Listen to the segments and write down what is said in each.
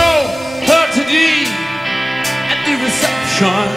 saw her today at the reception.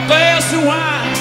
A glass of wine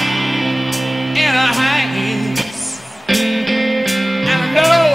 in her hands. And I know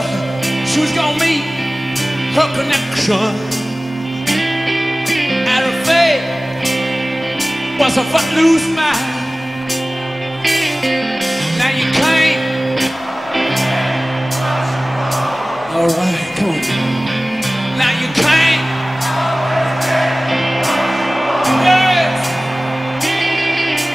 she was gonna meet her connection. And her fate was a footloose mind.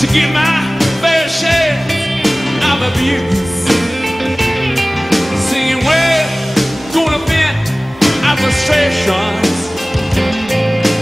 to get my fair share of abuse. singing where gonna vent of frustrations,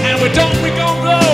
and we don't we gonna blow.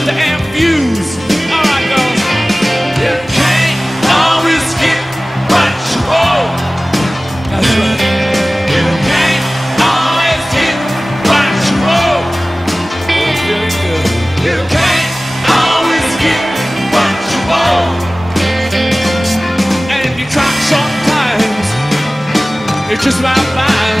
just my mind.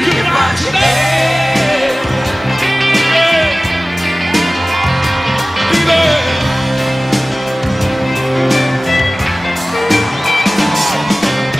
You can watch it.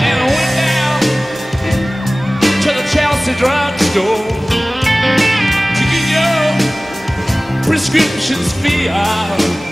And I went down to the Chelsea drugstore to get your prescriptions filled.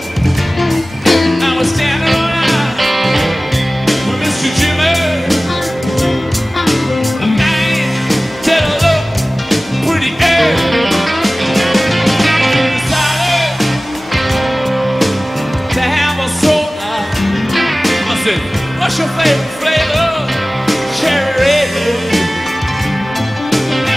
Acho feio, freio.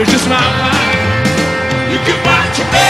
You're just my mind. You can watch your baby.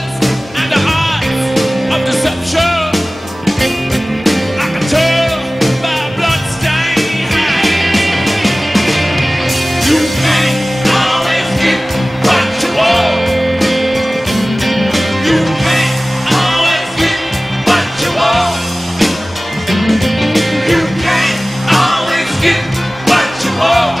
get what you want.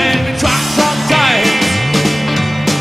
And we try sometimes,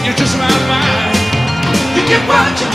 you're just around mine. You get what you want.